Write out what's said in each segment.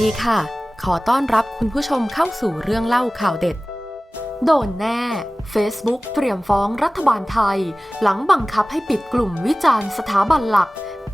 ดีค่ะ ขอต้อนรับคุณผู้ชมเข้าสู่เรื่องเล่าข่าวเด็ด โดนแน่ Facebook เตรียมฟ้องรัฐบาลไทย หลังบังคับให้ปิดกลุ่มวิจารณ์สถาบันหลัก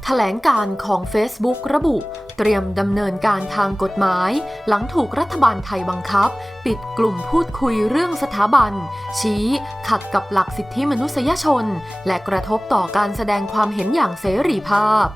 แถลงการของ Facebook ระบุ เตรียมดำเนินการทางกฎหมาย หลังถูกรัฐบาลไทยบังคับ ปิดกลุ่มพูดคุยเรื่องสถาบัน ชี้ ขัดกับหลักสิทธิมนุษยชน และกระทบต่อการแสดงความเห็นอย่างเสรีภาพ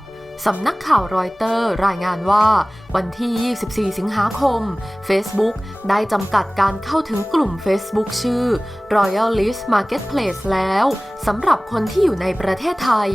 สำนักข่าวรอยเตอร์รายงานว่า วันที่ 24 สิงหาคม Facebook ได้จำกัดการเข้าถึงกลุ่ม Facebook ชื่อ Royal List Marketplace แล้วสำหรับคนที่อยู่ในประเทศไทย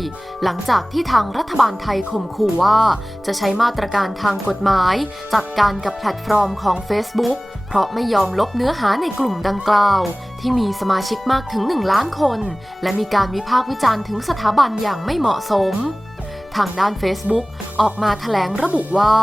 หลังจากที่ทางรัฐบาลไทยข่มขู่ว่า จะใช้มาตรการทางกฎหมาย จัดการกับแพลตฟอร์มของ Facebook เพราะไม่ยอมลบเนื้อหาในกลุ่มดังกล่าว ที่มีสมาชิกมากถึง 1 ล้านคน และมีการวิพากษ์วิจารณ์ถึงสถาบันอย่างไม่เหมาะสม ทางด้าน Facebook ออกมาแถลงระบุว่า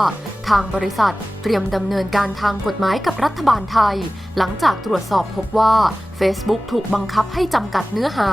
ทางบริษัทเตรียมดำเนินการทางกฎหมายกับรัฐบาลไทย หลังจากตรวจสอบพบว่า Facebook ถูกบังคับให้จำกัดเนื้อหา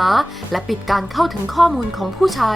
และปิดการเข้าถึงข้อมูลของผู้ใช้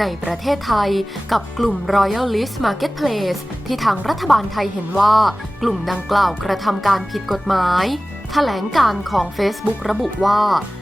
ในประเทศไทย กับกลุ่ม Royal List Marketplace ที่ทางรัฐบาลไทยเห็นว่ากลุ่มดังกล่าวกระทำการผิดกฎหมาย ถลงการของ Facebook ระบุว่า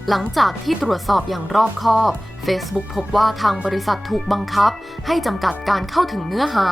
หลังจากที่ตรวจสอบอย่างรอบคอบ Facebook พบว่าทางบริษัทถูกบังคับ ให้จำกัดการเข้าถึงเนื้อหา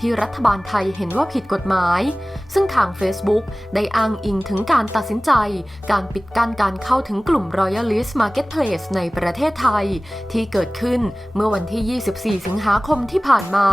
ที่รัฐบาลไทยเห็นว่าผิดกฎหมาย ซึ่งทาง Facebook ได้อ้างอิงถึงการตัดสินใจ การปิดกั้นการเข้าถึงกลุ่ม Royalist Marketplace ในประเทศไทย ที่เกิดขึ้นเมื่อวันที่ 24 สิงหาคมที่ผ่านมา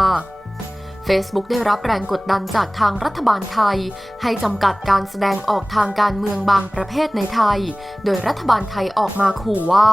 Facebook ได้รับแรงกดดันจากทางรัฐบาลไทย ให้จำกัดการแสดงออกทางการเมืองบางประเภทในไทย โดยรัฐบาลไทยออกมาขู่ว่า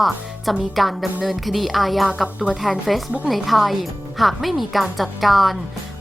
จะมีการดำเนินคดีอาญากับตัวแทน Facebook ในไทย หากไม่มีการจัดการ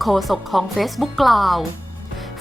โฆษกของ Facebook กล่าว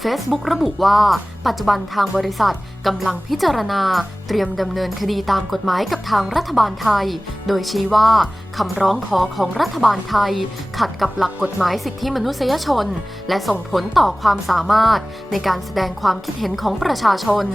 Facebook ระบุว่า ปัจจุบันทางบริษัทกำลังพิจารณา เตรียมดำเนินคดีตามกฎหมายกับทางรัฐบาลไทย โดยชี้ว่าคำร้องขอของรัฐบาลไทย ขัดกับหลักกฎหมายสิทธิมนุษยชน และส่งผลต่อความสามารถ ในการแสดงความคิดเห็นของประชาชน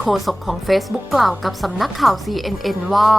โฆษกของ Facebook กล่าวกับสำนักข่าว CNN ว่า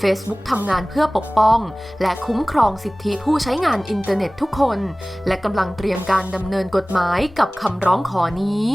Facebook ทำงานเพื่อปกป้อง และคุ้มครองสิทธิผู้ใช้งานอินเทอร์เน็ตทุกคน และกำลังเตรียมการดำเนินกฎหมายกับคำร้องขอนี้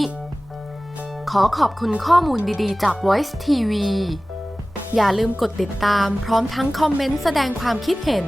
ขอขอบคุณข้อมูลดีๆ จาก Voice TV อย่าลืมกดติดตามพร้อมทั้งคอมเมนต์แสดงความคิดเห็น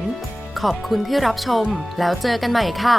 ขอบคุณที่รับชม แล้วเจอกันใหม่ค่ะ